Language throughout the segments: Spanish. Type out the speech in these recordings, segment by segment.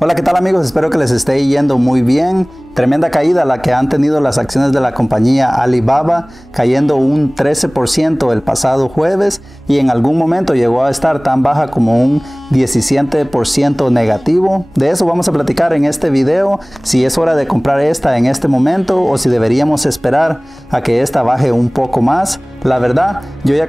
Hola, ¿qué tal amigos? Espero que les esté yendo muy bien. Tremenda caída la que han tenido las acciones de la compañía Alibaba, cayendo un 13% el pasado jueves y en algún momento llegó a estar tan baja como un 17% negativo. De eso vamos a platicar en este video, si es hora de comprar esta en este momento o si deberíamos esperar a que esta baje un poco más. La verdad, yo ya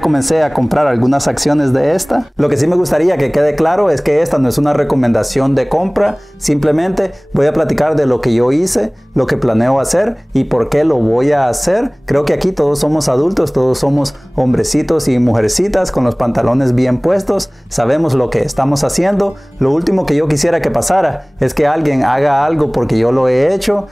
comencé a comprar algunas acciones de esta. Lo que sí me gustaría que quede claro es que esta no es una recomendación de compra, simplemente voy a platicar de lo que yo hice, lo que planeo hacer y por qué lo voy a hacer. Creo que aquí todos somos adultos, todos somos hombrecitos y mujercitas con los pantalones bien puestos, sabemos lo que estamos haciendo. Lo último que yo quisiera que pasara es que alguien haga algo porque yo lo he hecho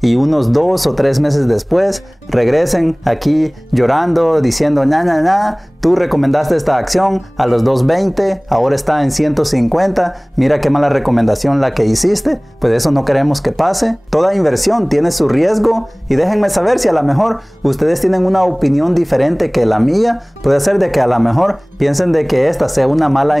y unos dos o tres meses después regresen aquí llorando, diciendo, na, na, na, tú recomendaste esta acción a los 220, ahora está en 150, mira qué mala recomendación la que hiciste, pues eso no queremos que pase. Toda inversión tiene su riesgo y déjenme saber si a lo mejor ustedes tienen una opinión diferente que la mía, puede ser de que a lo mejor piensen de que esta sea una mala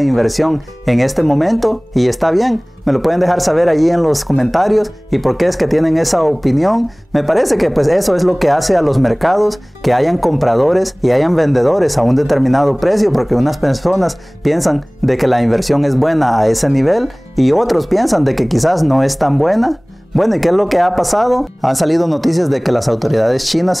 inversión en este momento y está bien. Me lo pueden dejar saber allí en los comentarios y por qué es que tienen esa opinión. Me parece que pues eso es lo que hace a los mercados, que hayan compradores y hayan vendedores a un determinado precio, porque unas personas piensan de que la inversión es buena a ese nivel y otros piensan de que quizás no es tan buena. Bueno, ¿y qué es lo que ha pasado? Han salido noticias de que las autoridades chinas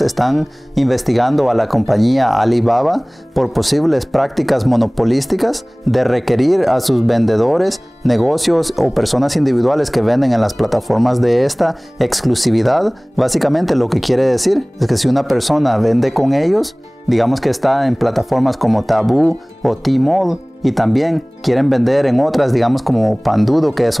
están investigando a la compañía Alibaba por posibles prácticas monopolísticas de requerir a sus vendedores, negocios o personas individuales que venden en las plataformas de esta exclusividad. Básicamente lo que quiere decir es que si una persona vende con ellos, digamos que está en plataformas como Taboo o Tmall y también quieren vender en otras, digamos como Pandudo, que es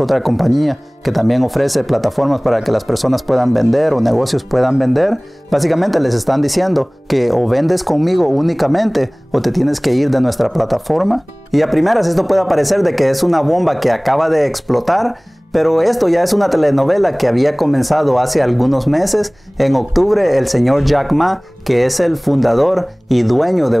otra compañía que también ofrece plataformas para que las personas puedan vender o negocios puedan vender. Básicamente les están diciendo que o vendes conmigo únicamente o te tienes que ir de nuestra plataforma. Y a primeras esto puede parecer de que es una bomba que acaba de explotar, pero esto ya es una telenovela que había comenzado hace algunos meses. En octubre, el señor Jack Ma, que es el fundador y dueño de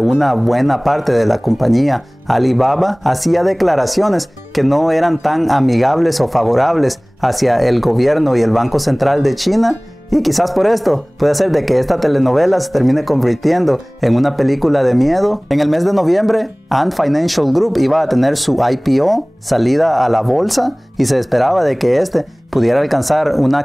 una buena parte de la compañía Alibaba, hacía declaraciones que no eran tan amigables o favorables hacia el gobierno y el Banco Central de China y quizás por esto puede ser de que esta telenovela se termine convirtiendo en una película de miedo. En el mes de noviembre, Ant Financial Group iba a tener su IPO, salida a la bolsa, y se esperaba de que este pudiera alcanzar una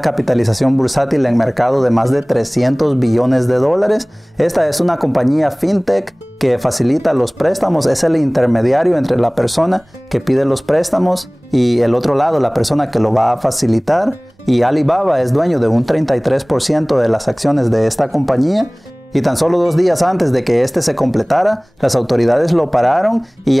capitalización bursátil en mercado de más de 300 billones de dólares. Esta es una compañía fintech que facilita los préstamos, es el intermediario entre la persona que pide los préstamos y el otro lado, la persona que lo va a facilitar y Alibaba es dueño de un 33% de las acciones de esta compañía y tan solo dos días antes de que este se completara, las autoridades lo pararon y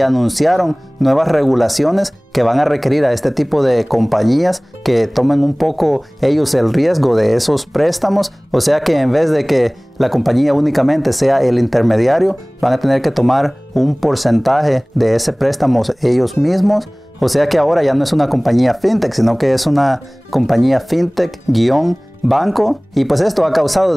anunciaron nuevas regulaciones que van a requerir a este tipo de compañías que tomen un poco ellos el riesgo de esos préstamos. O sea que en vez de que la compañía únicamente sea el intermediario, van a tener que tomar un porcentaje de ese préstamo ellos mismos. O sea que ahora ya no es una compañía fintech, sino que es una compañía fintech guion banco y pues esto ha causado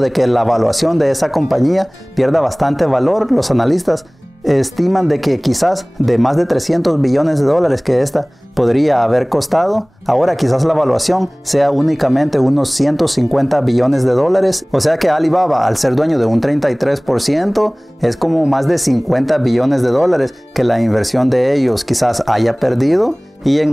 de que la evaluación de esa compañía pierda bastante valor. Los analistas estiman de que quizás de más de 300 billones de dólares que esta podría haber costado, ahora quizás la evaluación sea únicamente unos 150 billones de dólares. O sea que Alibaba, al ser dueño de un 33%, es como más de 50 billones de dólares que la inversión de ellos quizás haya perdido. Y en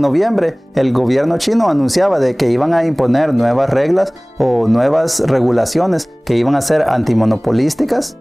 noviembre el gobierno chino anunciaba de que iban a imponer nuevas reglas o nuevas regulaciones que iban a ser antimonopolísticas.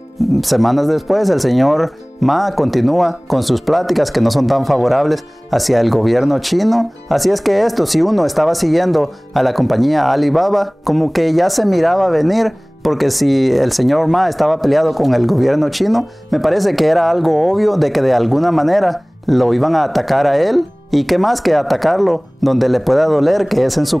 Semanas después el señor Ma continúa con sus pláticas que no son tan favorables hacia el gobierno chino. Así es que esto, si uno estaba siguiendo a la compañía Alibaba, como que ya se miraba venir, porque si el señor Ma estaba peleado con el gobierno chino, me parece que era algo obvio de que de alguna manera lo iban a atacar a él ¿Y qué más que atacarlo donde le pueda doler, que es en su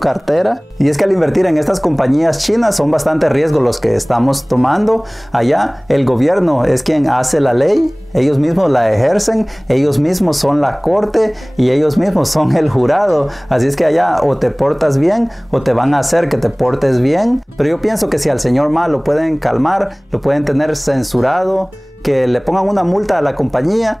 cartera? Y es que al invertir en estas compañías chinas son bastante riesgos los que estamos tomando. Allá el gobierno es quien hace la ley, ellos mismos la ejercen, ellos mismos son la corte y ellos mismos son el jurado. Así es que allá o te portas bien o te van a hacer que te portes bien. Pero yo pienso que si al señor Ma lo pueden calmar, lo pueden tener censurado, que le pongan una multa a la compañía,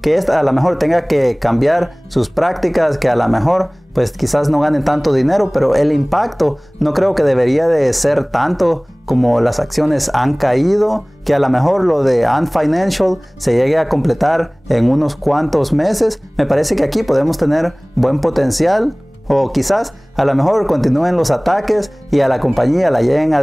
que esta a lo mejor tenga que cambiar sus prácticas, que a lo mejor pues quizás no ganen tanto dinero, pero el impacto no creo que debería de ser tanto como las acciones han caído, que a lo mejor lo de Ant Financial se llegue a completar en unos cuantos meses. Me parece que aquí podemos tener buen potencial o quizás a lo mejor continúen los ataques y a la compañía la lleguen a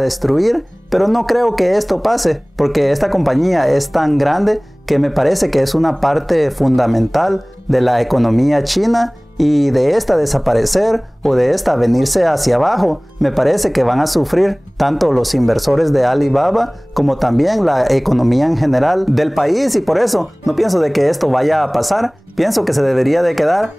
destruir, pero no creo que esto pase porque esta compañía es tan grande que me parece que es una parte fundamental de la economía china y de esta desaparecer o de esta venirse hacia abajo, me parece que van a sufrir tanto los inversores de Alibaba como también la economía en general del país. Y por eso no pienso de que esto vaya a pasar, pienso que se debería de quedar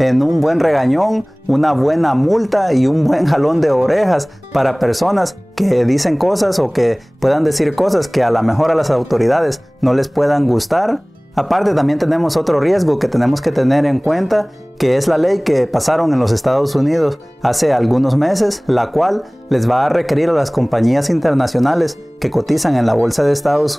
en un buen regañón, una buena multa y un buen jalón de orejas para personas que dicen cosas o que puedan decir cosas que a lo mejor a las autoridades no les puedan gustar. Aparte también tenemos otro riesgo que tenemos que tener en cuenta, que es la ley que pasaron en los Estados Unidos hace algunos meses, la cual les va a requerir a las compañías internacionales que cotizan en la Bolsa de Estados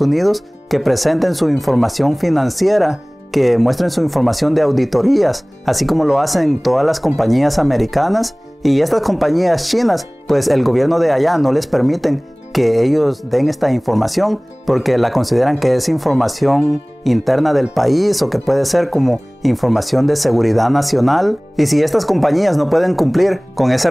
Unidos que presenten su información financiera, que muestren su información de auditorías, así como lo hacen todas las compañías americanas. Y estas compañías chinas, pues el gobierno de allá no les permiten que ellos den esta información porque la consideran que es información interna del país o que puede ser como información de seguridad nacional. Y si estas compañías no pueden cumplir con ese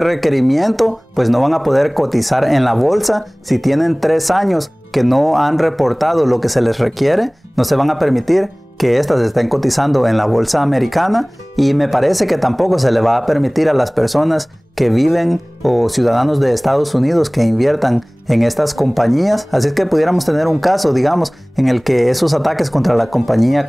requerimiento, pues no van a poder cotizar en la bolsa. Si tienen tres años que no han reportado lo que se les requiere, no se van a permitir que éstas estén cotizando en la bolsa americana y me parece que tampoco se le va a permitir a las personas que viven o ciudadanos de Estados Unidos que inviertan en estas compañías. Así es que pudiéramos tener un caso, digamos, en el que esos ataques contra la compañía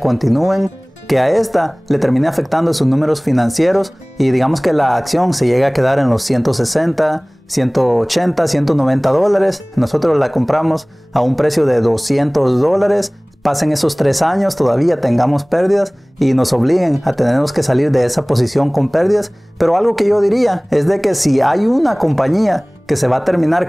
continúen, que a esta le termine afectando sus números financieros y digamos que la acción se llegue a quedar en los 160, 180, 190 dólares. Nosotros la compramos a un precio de 200 dólares pasen esos tres años, todavía tengamos pérdidas y nos obliguen a tenernos que salir de esa posición con pérdidas. Pero algo que yo diría es de que si hay una compañía que se va a terminar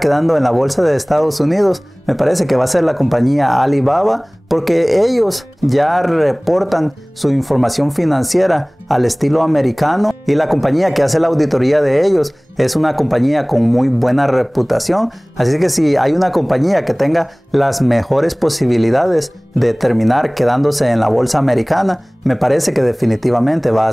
quedando en la bolsa de Estados Unidos, me parece que va a ser la compañía Alibaba, porque ellos ya reportan su información financiera al estilo americano y la compañía que hace la auditoría de ellos es una compañía con muy buena reputación. Así que si hay una compañía que tenga las mejores posibilidades de terminar quedándose en la bolsa americana, me parece que definitivamente va a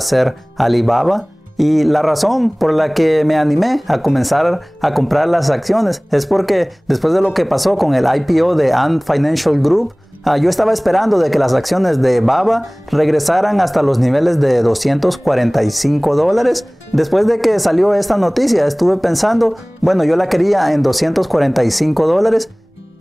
ser Alibaba. Y la razón por la que me animé a comenzar a comprar las acciones es porque después de lo que pasó con el IPO de Ant Financial Group, Ah, yo estaba esperando de que las acciones de Baba regresaran hasta los niveles de 245 dólares. Después de que salió esta noticia, estuve pensando, bueno, yo la quería en 245 dólares,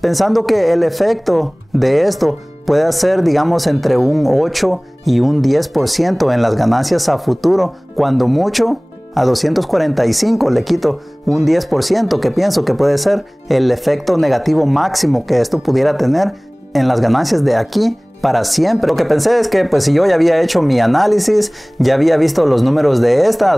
pensando que el efecto de esto puede ser, digamos, entre un 8 y un 10% en las ganancias a futuro, cuando mucho a 245 le quito un 10% que pienso que puede ser el efecto negativo máximo que esto pudiera tener en las ganancias de aquí para siempre. Lo que pensé es que pues si yo ya había hecho mi análisis, ya había visto los números de esta, a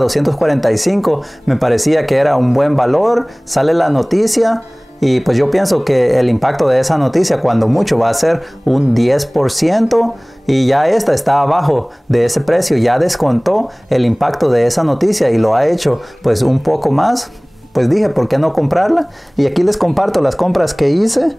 245 me parecía que era un buen valor, sale la noticia y pues yo pienso que el impacto de esa noticia cuando mucho va a ser un 10% y ya esta está abajo de ese precio, ya descontó el impacto de esa noticia y lo ha hecho pues un poco más, pues dije, ¿por qué no comprarla? Y aquí les comparto las compras que hice.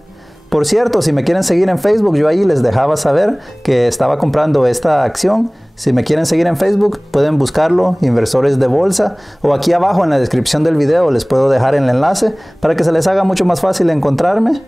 Por cierto, si me quieren seguir en Facebook, yo ahí les dejaba saber que estaba comprando esta acción. Si me quieren seguir en Facebook, pueden buscarlo, Inversores de Bolsa, o aquí abajo en la descripción del video les puedo dejar el enlace para que se les haga mucho más fácil encontrarme.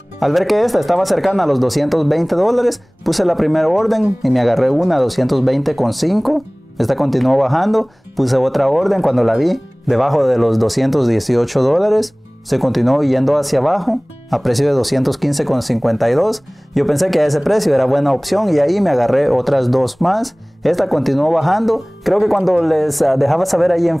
Al ver que esta estaba cercana a los 220 dólares, puse la primera orden y me agarré una a 220,5. Esta continuó bajando, puse otra orden cuando la vi debajo de los 218 dólares. Se continuó yendo hacia abajo a precio de 215,52. Yo pensé que a ese precio era buena opción y ahí me agarré otras dos más. Esta continuó bajando. Creo que cuando les ah, dejaba saber ahí en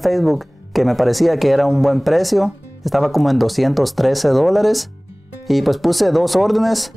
Facebook que me parecía que era un buen precio, estaba como en 213 dólares. Y pues puse dos órdenes,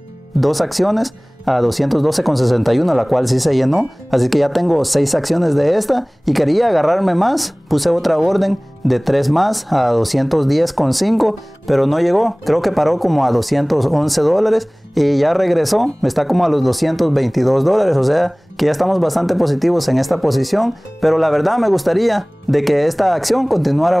dos acciones a 212,61, la cual sí se llenó. Así que ya tengo 6 acciones de esta y quería agarrarme más. Puse otra orden de 3 más a 210,5, pero no llegó. Creo que paró como a 211 dólares y ya regresó. Está como a los 222 dólares. O sea que ya estamos bastante positivos en esta posición. Pero la verdad me gustaría de que esta acción continuara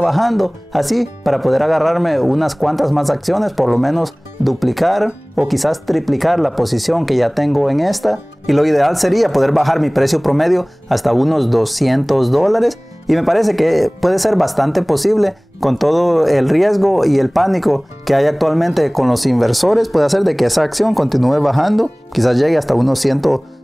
bajando así para poder agarrarme unas cuantas más acciones, por lo menos duplicar o quizás triplicar la posición que ya tengo en esta. Y lo ideal sería poder bajar mi precio promedio hasta unos 200 dólares y me parece que puede ser bastante posible con todo el riesgo y el pánico que hay actualmente con los inversores. Puede hacer de que esa acción continúe bajando. Quizás llegue hasta unos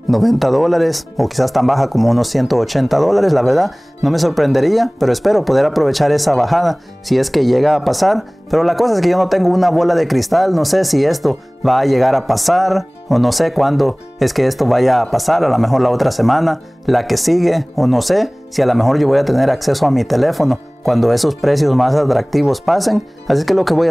190 dólares o quizás tan baja como unos 180 dólares. La verdad no me sorprendería, pero espero poder aprovechar esa bajada si es que llega a pasar. Pero la cosa es que yo no tengo una bola de cristal. No sé si esto va a llegar a pasar o no sé cuándo es que esto vaya a pasar, a lo mejor la otra semana, la que sigue, o no sé si a lo mejor yo voy a tener acceso a mi teléfono cuando esos precios más atractivos pasen. Así que lo que voy a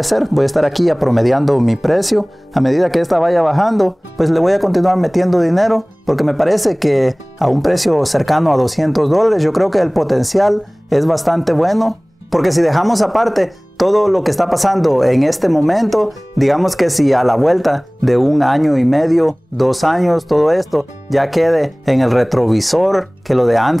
hacer, voy a estar aquí apromediando mi precio. A medida que esta vaya bajando, pues le voy a continuar metiendo dinero porque me parece que a un precio cercano a 200 dólares, yo creo que el potencial es bastante bueno. Porque si dejamos aparte todo lo que está pasando en este momento, digamos que si a la vuelta de un año y medio, dos años, todo esto ya quede en el retrovisor, que lo de Ant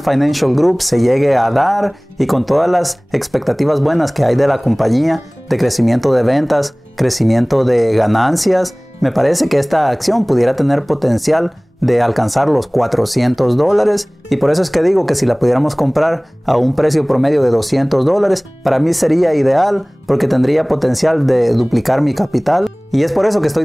Financial Group se llegue a dar y con todas las expectativas buenas que hay de la compañía, de crecimiento de ventas, crecimiento de ganancias, me parece que esta acción pudiera tener potencial de alcanzar los 400 dólares. Y por eso es que digo que si la pudiéramos comprar a un precio promedio de 200 dólares para mí sería ideal porque tendría potencial de duplicar mi capital. Y es por eso que estoy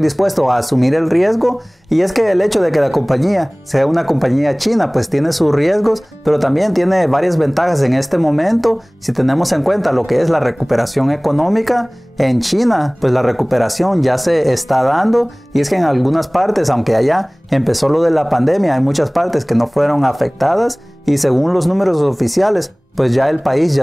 dispuesto a asumir el riesgo y es que el hecho de que la compañía sea una compañía china pues tiene sus riesgos pero también tiene varias ventajas en este momento. Si tenemos en cuenta lo que es la recuperación económica en China pues la recuperación ya se está dando. Y es que en algunas partes aunque allá empezó lo de la pandemia hay muchas partes que no fueron afectadas. Y según los números oficiales pues ya el país ya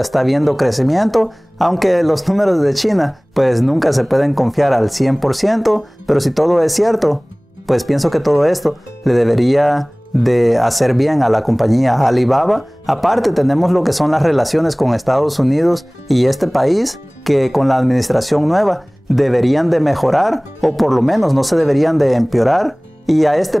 está viendo crecimiento, aunque los números de China pues nunca se pueden confiar al 100%, pero si todo es cierto, pues pienso que todo esto le debería de hacer bien a la compañía Alibaba. Aparte tenemos lo que son las relaciones con Estados Unidos y este país que con la administración nueva deberían de mejorar o por lo menos no se deberían de empeorar. Y a este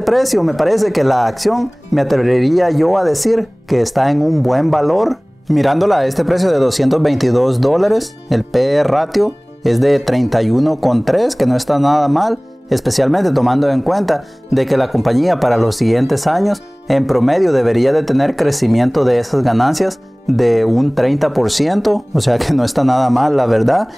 precio me parece que la acción me atrevería yo a decir que está en un buen valor Mirándola a este precio de 222 dólares, el P ratio es de 31,3, que no está nada mal, especialmente tomando en cuenta de que la compañía para los siguientes años en promedio debería de tener crecimiento de esas ganancias de un 30%, o sea que no está nada mal la verdad.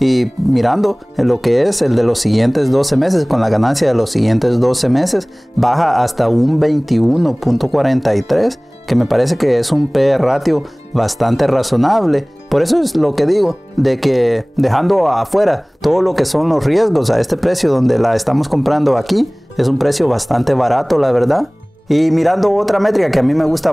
Y mirando lo que es el de los siguientes 12 meses, con la ganancia de los siguientes 12 meses, baja hasta un 21.43, que me parece que es un P ratio bastante razonable. Por eso es lo que digo, de que dejando afuera todo lo que son los riesgos a este precio donde la estamos comprando aquí, es un precio bastante barato, la verdad. Y mirando otra métrica que a mí me gusta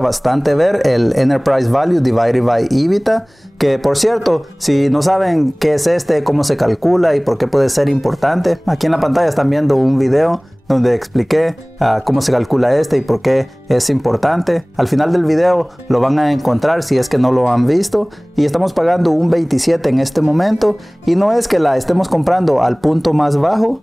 bastante ver, el Enterprise Value Divided by EBITDA, que por cierto, si no saben qué es este, cómo se calcula y por qué puede ser importante, aquí en la pantalla están viendo un video donde expliqué ah, cómo se calcula este y por qué es importante. Al final del video lo van a encontrar si es que no lo han visto. Y estamos pagando un 27 en este momento. Y no es que la estemos comprando al punto más bajo,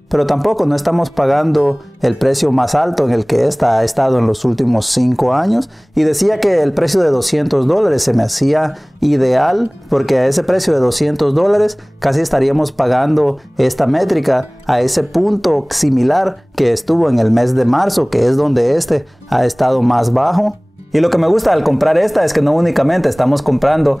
pero tampoco no estamos pagando el precio más alto en el que esta ha estado en los últimos 5 años. Y decía que el precio de 200 dólares se me hacía ideal porque a ese precio de 200 dólares casi estaríamos pagando esta métrica a ese punto similar que estuvo en el mes de marzo, que es donde este ha estado más bajo. Y lo que me gusta al comprar esta es que no únicamente estamos comprando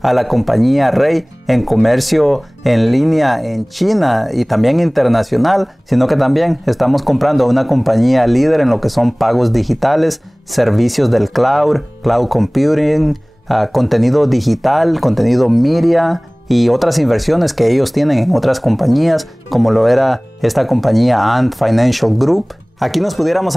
a la compañía Rey en comercio en línea en China y también internacional, sino que también estamos comprando a una compañía líder en lo que son pagos digitales, servicios del cloud, cloud computing, ah, contenido digital, contenido media y otras inversiones que ellos tienen en otras compañías, como lo era esta compañía Ant Financial Group Aquí nos pudiéramos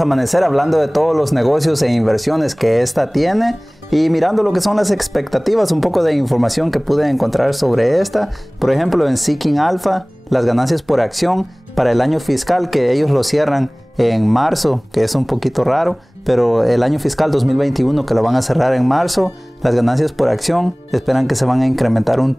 amanecer hablando de todos los negocios e inversiones que esta tiene y mirando lo que son las expectativas, un poco de información que pude encontrar sobre esta. Por ejemplo, en Seeking Alpha, las ganancias por acción para el año fiscal que ellos lo cierran en marzo, que es un poquito raro, pero el año fiscal 2021 que lo van a cerrar en marzo, las ganancias por acción esperan que se van a incrementar un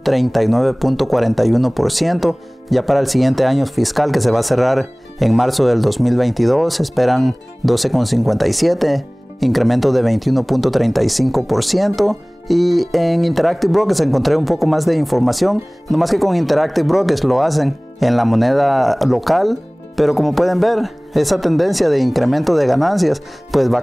39.41%. Ya para el siguiente año fiscal que se va a cerrar en marzo del 2022 esperan 12,57, incremento de 21.35%. Y en Interactive Brokers encontré un poco más de información, no más que con Interactive Brokers lo hacen en la moneda local, pero como pueden ver, esa tendencia de incremento de ganancias pues va a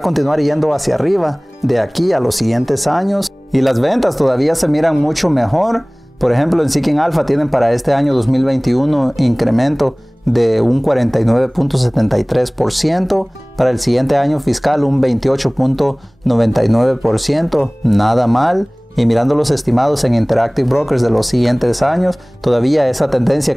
continuar yendo hacia arriba de aquí a los siguientes años y las ventas todavía se miran mucho mejor. Por ejemplo, en Seeking Alpha tienen para este año 2021 incremento de un 49.73%, para el siguiente año fiscal un 28.99%, nada mal. Y mirando los estimados en Interactive Brokers de los siguientes años, todavía esa tendencia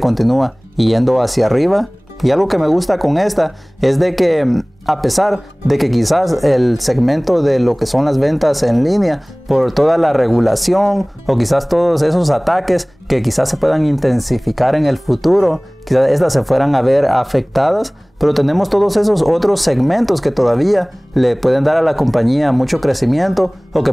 continúa yendo hacia arriba. Y algo que me gusta con esta es de que mm, a pesar de que quizás el segmento de lo que son las ventas en línea, por toda la regulación o quizás todos esos ataques que quizás se puedan intensificar en el futuro, quizás estas se fueran a ver afectadas, pero tenemos todos esos otros segmentos que todavía le pueden dar a la compañía mucho crecimiento o que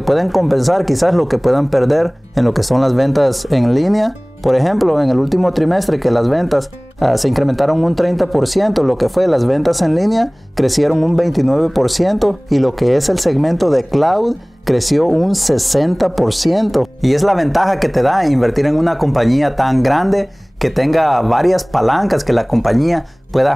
pueden compensar quizás lo que puedan perder en lo que son las ventas en línea. Por ejemplo, en el último trimestre que las ventas ah, se incrementaron un 30%, lo que fue las ventas en línea crecieron un 29% y lo que es el segmento de cloud creció un 60%. Y es la ventaja que te da invertir en una compañía tan grande que tenga varias palancas que la compañía pueda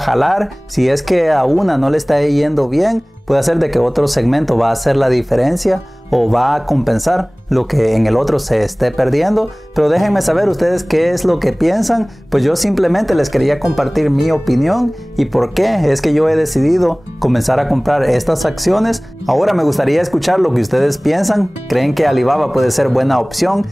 jalar. Si es que a una no le está yendo bien, puede ser de que otro segmento va a hacer la diferencia o va a compensar lo que en el otro se esté perdiendo. Pero déjenme saber ustedes qué es lo que piensan. Pues yo simplemente les quería compartir mi opinión y por qué es que yo he decidido comenzar a comprar estas acciones. Ahora me gustaría escuchar lo que ustedes piensan. ¿Creen que Alibaba puede ser buena opción?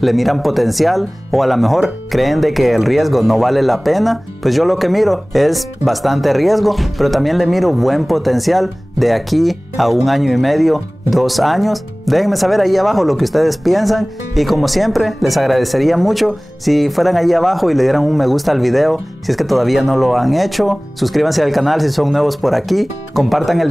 ¿Le miran potencial? ¿O a lo mejor creen de que el riesgo no vale la pena? Pues yo lo que miro es bastante riesgo, pero también le miro buen potencial de aquí a un año y medio, dos años. Déjenme saber ahí abajo lo que ustedes piensan y como siempre les agradecería mucho si fueran ahí abajo y le dieran un me gusta al video si es que todavía no lo han hecho. Suscríbanse al canal si son nuevos por aquí. Compartan el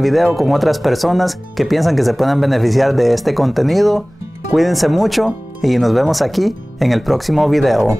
video con otras personas que piensan que se puedan beneficiar de este contenido. Cuídense mucho y nos vemos aquí en el próximo video.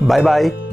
Bye bye.